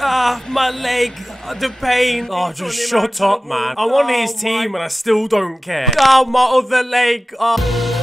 Ah, my leg, the pain. Oh, just shut up, man. I'm on his Oh, team and I still don't care. Oh, my other leg. Oh.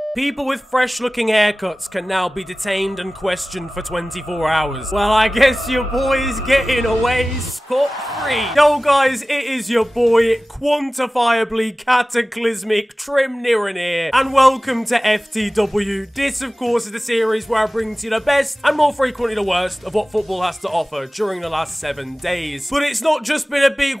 People with fresh looking haircuts can now be detained and questioned for 24 hours. Well, I guess your boy's getting away scot free. Yo, guys, it is your boy, quantifiably cataclysmic Trim Niran and welcome to FTW. This, of course, is the series where I bring to you the best and more frequently the worst of what football has to offer during the last seven days. But it's not just been a big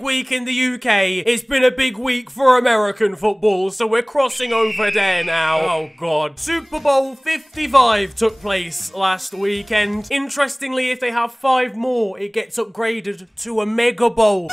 week in the UK, it's been a big week for American football, so we're crossing over there now. Oh, God. Super Bowl 55 took place last weekend. Interestingly, if they have five more, it gets upgraded to a Mega Bowl.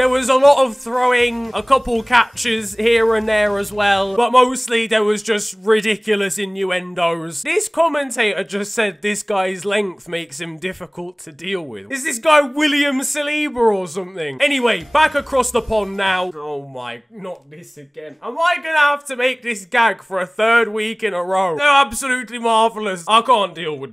There was a lot of throwing, a couple catches here and there as well, but mostly there was just ridiculous innuendos. This commentator just said this guy's length makes him difficult to deal with. Is this guy William Saliba or something? Anyway, back across the pond now. Oh my, not this again. Am I gonna have to make this gag for a third week in a row? They're absolutely marvelous. I can't deal with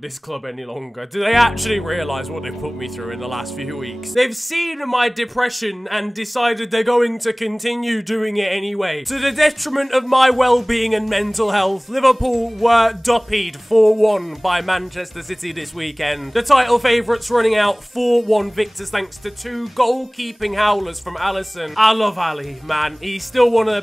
this club any longer. Do they actually realize what they've put me through in the last few weeks? They've seen my depression and decided they're going to continue doing it anyway. To the detriment of my well-being and mental health, Liverpool were duppied 4-1 by Manchester City this weekend. The title favourites running out 4-1 victors thanks to two goalkeeping howlers from Alisson. I love Ali, man. He's still one of the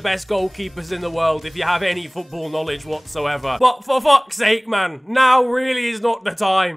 best goalkeepers in the world if you have any football knowledge whatsoever. But for fuck's sake, man, now really is not the time.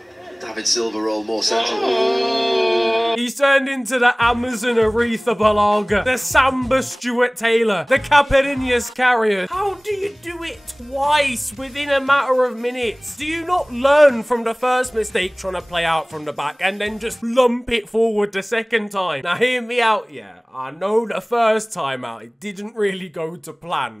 David role more central. He's turned into the Amazon Aretha Balaga, the Samba Stuart Taylor, the Caperinas Carrier. How do you do it twice within a matter of minutes? Do you not learn from the first mistake trying to play out from the back and then just lump it forward the second time? Now hear me out, yeah. I know the first time out it didn't really go to plan.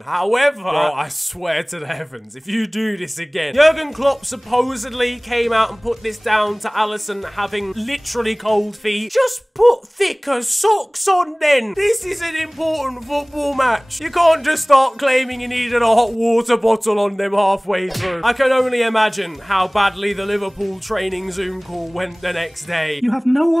However, bro, I swear to the heavens, if you do this again, Jurgen Klopp supposedly came out and put this down to Alisson having literally cold feet. Just put thicker socks on then. This is an important football match. You can't just start claiming you needed a hot water bottle on them halfway through. I can only imagine how badly the Liverpool training Zoom call went the next day. You have no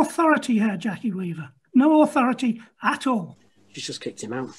authority here, Jackie Weaver. No authority at all. She's just kicked him out.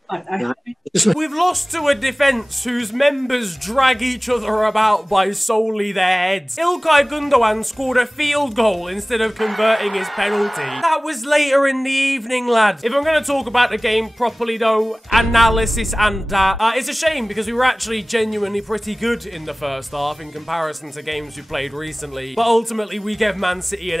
I, I, We've lost to a defence whose members drag each other about by solely their heads. Ilkay Gundogan scored a field goal instead of converting his penalty. That was later in the evening, lad. If I'm going to talk about the game properly, though, analysis and that, uh, it's a shame because we were actually genuinely pretty good in the first half in comparison to games we played recently. But ultimately, we gave Man City an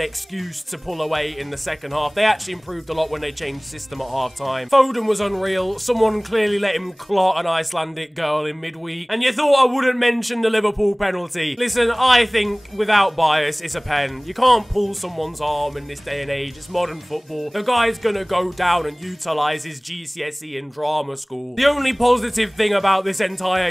excuse to pull away in the second half. They actually improved a lot when they changed system at half time. Foden was unreal. Someone clearly let him clot an Icelandic girl in midweek. And you thought I wouldn't mention the Liverpool penalty. Listen, I think without bias, it's a pen. You can't pull someone's arm in this day and age. It's modern football. The guy's gonna go down and utilize his GCSE in drama school. The only positive thing about this entire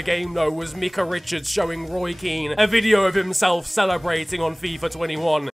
game, though, was Micah Richards showing Roy Keane a video of himself celebrating on FIFA 21.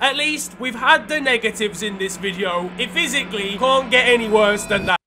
At least we've had the negatives in this video. It physically can't get any worse than that.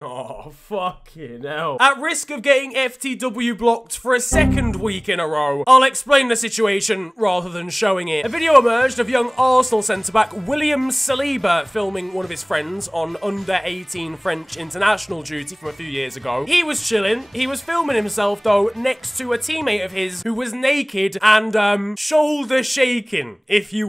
Oh, fucking hell. At risk of getting FTW blocked for a second week in a row, I'll explain the situation rather than showing it. A video emerged of young Arsenal centre-back William Saliba filming one of his friends on under-18 French international duty from a few years ago. He was chilling. He was filming himself, though, next to a teammate of his who was naked and, um, shoulder shaking, if you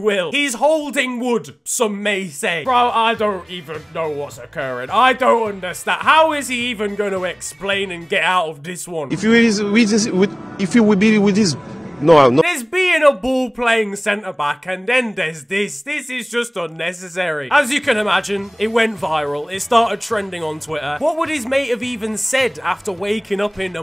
will. He's holding wood, some may say. Bro, I don't even know what's occurring. I don't understand. How is he even going to explain and get out of this one? If you is with this, with if you will be with this, no, I'm not. There's being a ball playing centre back, and then there's this. This is just unnecessary. As you can imagine, it went viral. It started trending on Twitter. What would his mate have even said after waking up in the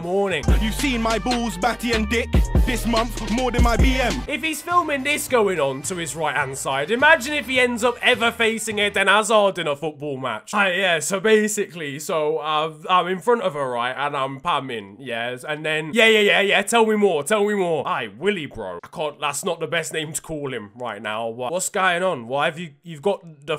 morning? You seen my balls, Batty and Dick this month more than my BM. If he's filming this going on to his right hand side, imagine if he ends up ever facing Eden Hazard in a football match. Ah, yeah, so basically, so uh, I'm in front of her, right, and I'm pamming, yes, and then, yeah, yeah, yeah, yeah, tell me more, tell me more. Aye, Willy Bro. I can't, that's not the best name to call him right now. What's going on? Why have you, you've got the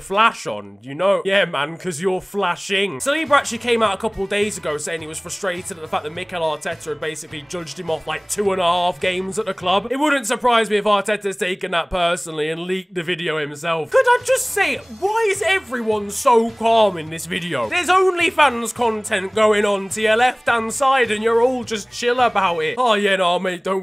flash on, you know? Yeah, man, because you're flashing. Saliba actually came out a couple days ago saying he was frustrated at the fact that Mikel Arteta had basically judged him off like two and a half games at the club. It wouldn't surprise me if Arteta's taken that personally and leaked the video himself. Could I just say, why is everyone so calm in this video? There's OnlyFans content going on to your left-hand side and you're all just chill about it. Oh yeah, no, mate, don't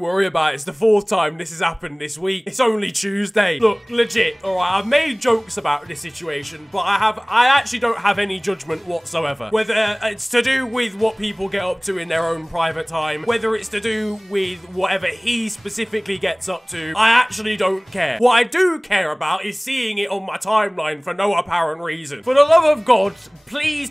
worry about it. It's the fourth time this has happened this week. It's only Tuesday. Look, legit, all right, I've made jokes about this situation, but I have, I actually don't have any judgment whatsoever. Whether uh, it's to do with what people get up to in their own private time, whether it's to do with whatever he specifically gets up to, I actually don't care. What I do care about is seeing it on my timeline for no apparent reason. For the love of God, please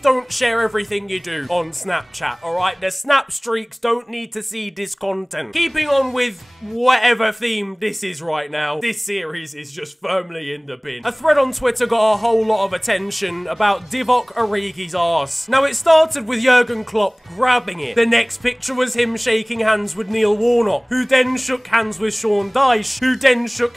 don't share everything you do on Snapchat, all right? The snap streaks don't need to see this content. Keeping on with whatever theme this is right now, this series is just firmly in the bin. A thread on Twitter got a whole lot of attention about Divock Origi's ass. Now, it started with Jurgen Klopp grabbing it. The next picture was him shaking hands with Neil Warnock, who then shook hands with Sean Dyche, who then shook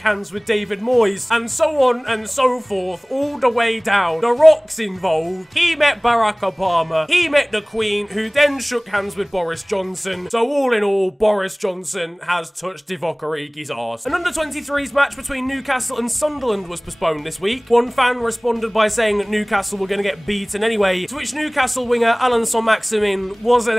hands with David Moyes, and so on and so forth, all the way down. The Rock's involved. He met Barack Obama. He met the Queen, who then shook hands with Boris Johnson. So all in all, Boris Johnson has Divock Origi's arse. An under-23s match between Newcastle and Sunderland was postponed this week. One fan responded by saying that Newcastle were going to get beaten anyway, to which Newcastle winger Allan Saint-Maximin wasn't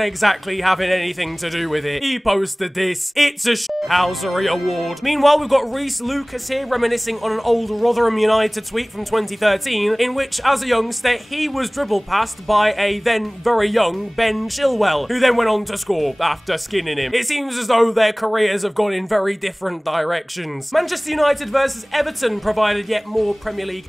exactly having anything to do with it. He posted this. It's a Housery Award. Meanwhile, we've got Reese Lucas here reminiscing on an old Rotherham United tweet from 2013, in which, as a youngster, he was dribbled past by a then very young Ben Chilwell, who then went on to score after skinning him. It seems as though their careers have gone in very different directions. Manchester United versus Everton provided yet more Premier League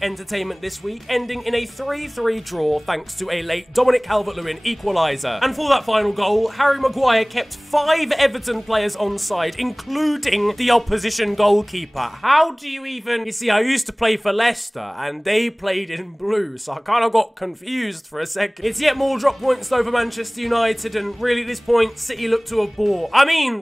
entertainment this week, ending in a 3-3 draw thanks to a late Dominic Calvert-Lewin equaliser. And for that final goal, Harry Maguire kept five Everton players on side, including the opposition goalkeeper. How do you even... You see, I used to play for Leicester, and they played in blue, so I kind of got confused for a second. It's yet more drop points though for Manchester United, and really at this point, City look to have bought. I mean,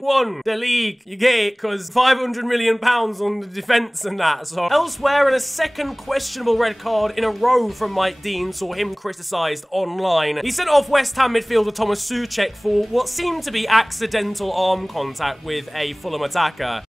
won the league. You it, because 500 million pounds on the defence and that. So elsewhere, in a second questionable red card in a row from Mike Dean saw him criticised online. He sent off West Ham midfielder Thomas Soucek for what seemed to be accidental arm contact with a Fulham attacker.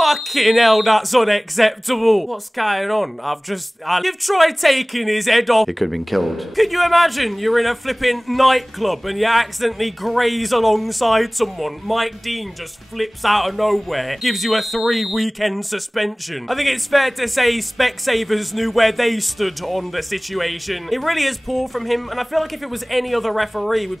Fucking hell, that's unacceptable. What's going on? I've just... I, you've tried taking his head off. He could have been killed. Can you imagine you're in a flipping nightclub and you accidentally graze alongside someone? Mike Dean just flips out of nowhere, gives you a three weekend suspension. I think it's fair to say Specsavers knew where they stood on the situation. It really is poor from him, and I feel like if it was any other referee, we'd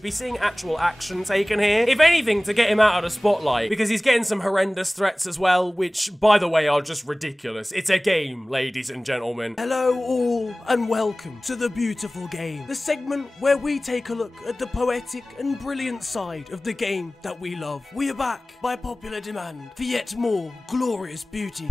be seeing actual action taken here. If anything, to get him out of the spotlight, because he's getting some horrendous threats as well, which, by the way, are just ridiculous. It's a game, ladies and gentlemen. Hello all, and welcome to The Beautiful Game, the segment where we take a look at the poetic and brilliant side of the game that we love. We are back, by popular demand, for yet more glorious beauty.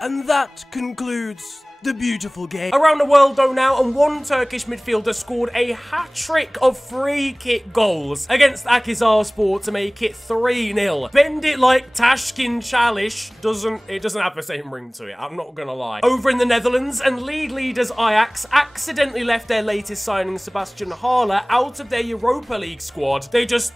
And that concludes the beautiful game. Around the world though now, and one Turkish midfielder scored a hat-trick of free kick goals against Akhisarspor to make it 3-0. Bend it like Taşkın Çalış doesn't, it doesn't have the same ring to it, I'm not gonna lie. Over in the Netherlands, and league leaders Ajax accidentally left their latest signing Sebastian Haller out of their Europa League squad. They just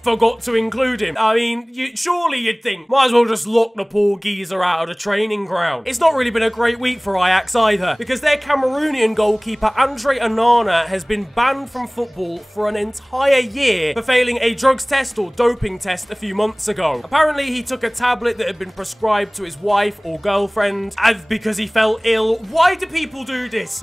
forgot to include him. I mean, you, surely you'd think, might as well just lock the poor geezer out of the training ground. It's not really been a great week for Ajax either because their Cameroonian goalkeeper Andre Onana has been banned from football for an entire year for failing a drugs test or doping test a few months ago. Apparently, he took a tablet that had been prescribed to his wife or girlfriend and because he felt ill. Why do people do this?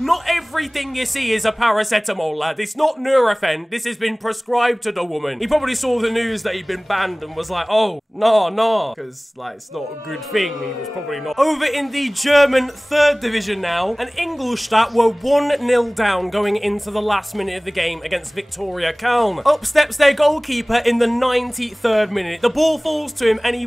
Not everything you see is a paracetamol, lad. It's not Nurofen. This has been prescribed to the woman. He probably saw the news that he'd been banned and was like, oh, no, no, because, like, it's not a good thing. He was probably not. Over in the German third division now, and Ingolstadt were 1-0 down going into the last minute of the game against Viktoria Köln. Up steps their goalkeeper in the 93rd minute. The ball falls to him and he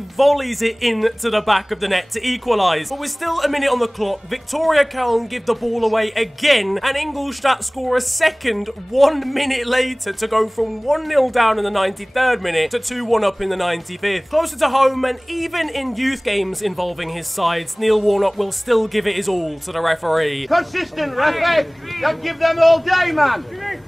volleys it into the back of the net to equalise. But with still a minute on the clock, Viktoria Köln give the ball away again and Ingolstadt score a second one minute later to go from 1-0 down in the 93rd minute to 2-1 up in the 95th. Closer to home and even in youth games involving his sides, Neil Warnock will still give it his all to the referee. Consistent, referee. Don't give them all day, man.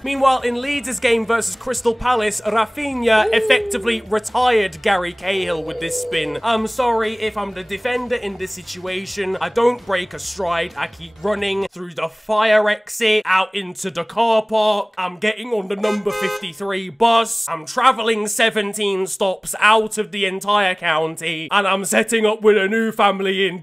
Meanwhile, in Leeds' game versus Crystal Palace, Raphinha effectively retired Gary Cahill with this spin. I'm sorry if I'm the defender in this situation. I don't break a stride. I keep running through the fire exit, out into the car park. I'm getting on the number 53 bus. I'm traveling 17 stops out of the entire county. And I'm setting up with a new family in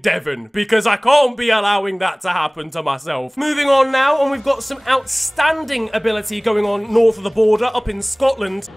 Devon because I can't be allowing that to happen to myself. Moving on now, and we've got some outstanding ability going on north of the border up in Scotland.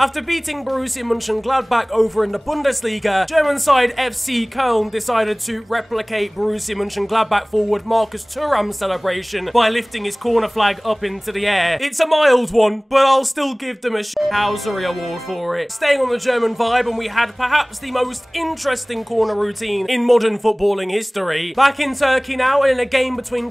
After beating Borussia Mönchengladbach over in the Bundesliga, German side FC Köln decided to replicate Borussia Mönchengladbach forward Marcus Thuram's celebration by lifting his corner flag up into the air. It's a mild one, but I'll still give them a Housery award for it. Staying on the German vibe, and we had perhaps the most interesting corner routine in modern footballing history. Back in Turkey now, in a game between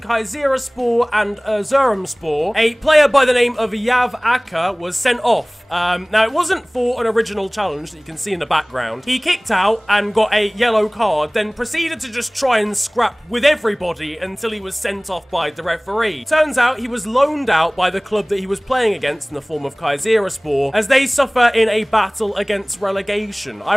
Kayserispor and Erzurumspor, a player by the name of Yav Aka was sent off. Um, now, it wasn't for an original challenge that you can see in the background. He kicked out and got a yellow card, then proceeded to just try and scrap with everybody until he was sent off by the referee. Turns out he was loaned out by the club that he was playing against in the form of Kayserispor, as they suffer in a battle against relegation. I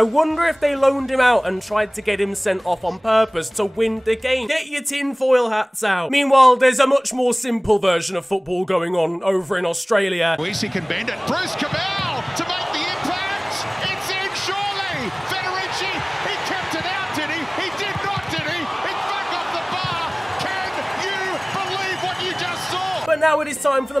wonder if they loaned him out and tried to get him sent off on purpose to win the game. Get your tinfoil hats out. Meanwhile, there's a much more simple version of football going on over in Australia. Weezy can bend it. Bruce Cabell to make the impact. It's in, surely. Federici, he kept it out, did he? He did not, did he? It's back off the bar. Can you believe what you just saw? But now it is time for the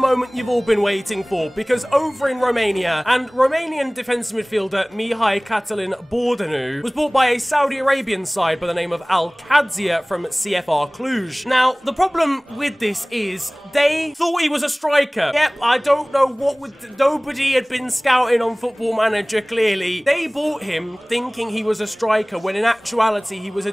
moment you've all been waiting for, because over in Romania, and Romanian defensive midfielder Mihai Catalin Bordeianu was bought by a Saudi Arabian side by the name of Al Qadsiah from CFR Cluj. Now, the problem with this is they thought he was a striker. Yep, I don't know what would... Nobody had been scouting on Football Manager, clearly. They bought him thinking he was a striker, when in actuality he was a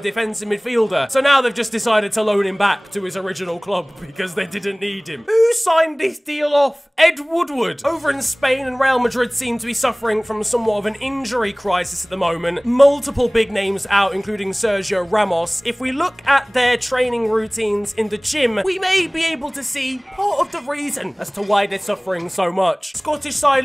defensive midfielder. So now they've just decided to loan him back to his original club because they didn't need him. Who signed this deal off? Ed Woodward. Over in Spain and Real Madrid seem to be suffering from somewhat of an injury crisis at the moment. Multiple big names out, including Sergio Ramos. If we look at their training routines in the gym, we may be able to see part of the reason as to why they're suffering so much. Scottish side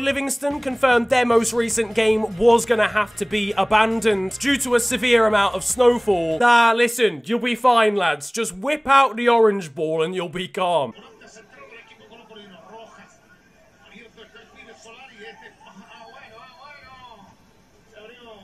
Livingston confirmed their most recent game was going to have to be abandoned due to a severe amount of snowfall. Ah, listen, you'll be fine, lads. Just whip out the orange ball and you'll be calm.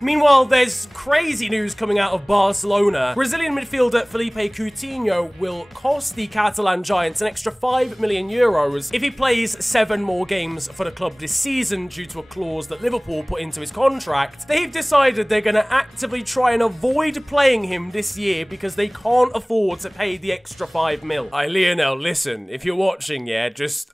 Meanwhile, there's crazy news coming out of Barcelona. Brazilian midfielder Philippe Coutinho will cost the Catalan Giants an extra 5 million euros if he plays seven more games for the club this season due to a clause that Liverpool put into his contract. They've decided they're going to actively try and avoid playing him this year because they can't afford to pay the extra 5 mil. Lionel, listen, if you're watching, yeah, just,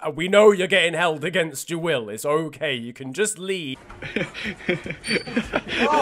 uh, we know you're getting held against your will. It's okay, you can just leave.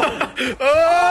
Oh!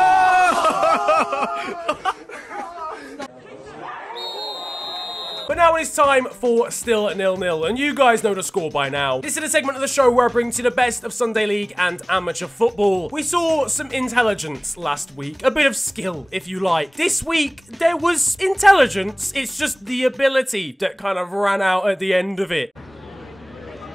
But now it's time for Still Nil Nil, and you guys know the score by now. This is a segment of the show where I bring to you the best of Sunday League and amateur football. We saw some intelligence last week, a bit of skill, if you like. This week, there was intelligence, it's just the ability that kind of ran out at the end of it.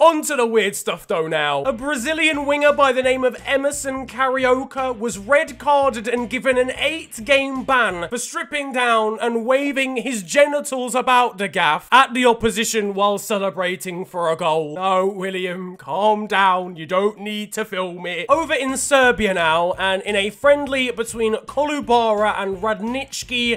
On to the weird stuff though now. A Brazilian winger by the name of Emerson Carioca was red carded and given an eight game ban for stripping down and waving his genitals about the gaff at the opposition while celebrating for a goal. No, William, calm down. You don't need to film it. Over in Serbia now, and in a friendly between Kolubara and Radnički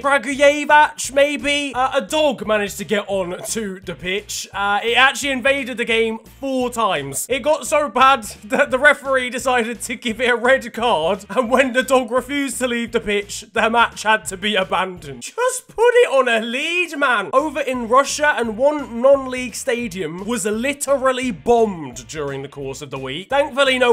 Kragujevac, maybe, uh, a dog managed to get on to the pitch. Uh, it actually invaded the game four times. It got so bad that the referee decided to give it a red card, and when the dog refused to leave the pitch, the match had to be abandoned. Just put it on a lead, man. Over in Russia, and one non-league stadium was literally bombed during the course of the week. Thankfully, no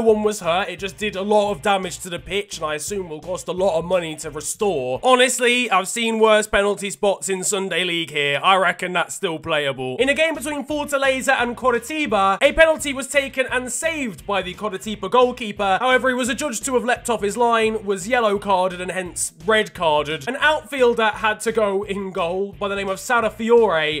one was hurt. It just did a lot of damage to the pitch, and I assume will cost a lot of money to restore. Honestly, I've seen worse penalty spots in Sunday League here. I reckon that's still playable. In a game between Fortaleza and Coritiba, a penalty was taken and saved by the Coritiba goalkeeper. However, he was adjudged to have leapt off his line, was yellow carded and hence red carded. An outfielder had to go in goal by the name of Sara Fiore,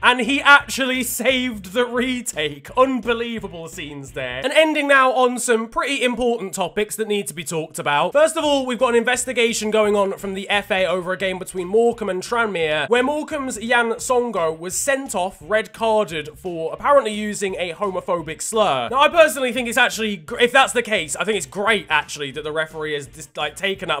and he actually saved the retake. Unbelievable scenes there. And ending now on some pretty important topics that need to be talked about. First of all, we've got an investigation going on from the FA over a game between Morecambe and Tranmere, where Morecambe's Yann Songo'o was sent off red carded for apparently using a homophobic slur. Now, I personally think it's actually, if that's the case, I think it's great actually that the referee has just, like taken that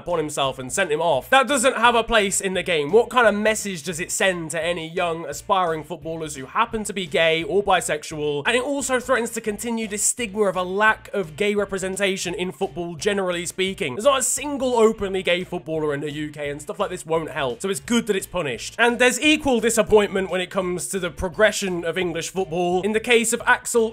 upon himself and sent him off. That doesn't have a place in the game. What kind of message does it send to any young aspiring footballers who happen to be gay or bisexual? And it also threatens to continue this stigma of a lack of gay representation in football, generally speaking. There's not a single openly gay footballer in the UK, and stuff like this won't help. So it's good that it's punished. And there's equal disappointment when it comes to the progression of English football. In the case of Axel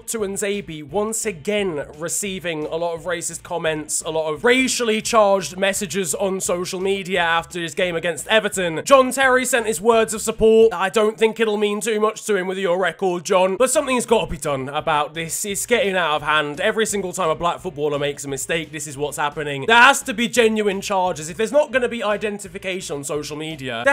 Tuanzebe, once again receiving a lot of racist comments, a lot of racially charged messages on social media after his game against Everton. John Terry sent his words of support. I don't think it'll mean too much to him with your record, John, but something's got to be done about this. It's getting out of hand. Every single time a black footballer makes a mistake, this is what's happening. There has to be genuine charges. If there's not going to be identification on social media, there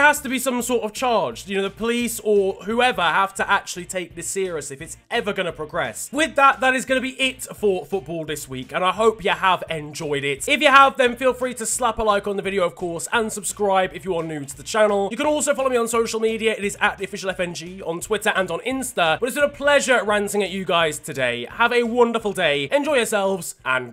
has to be some sort of charge. You know, the police or whoever have to actually take this serious if it's ever going to progress. With that, that is going to be it for football this week, and I hope you have enjoyed it. If you have, then feel free to slap a like on the video, of course, and subscribe if you are new to the channel. You can also follow me on social media. It is at the official FNG on Twitter and on Insta. But it's been a pleasure ranting at you guys today. Have a wonderful day. Enjoy yourselves, and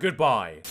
goodbye.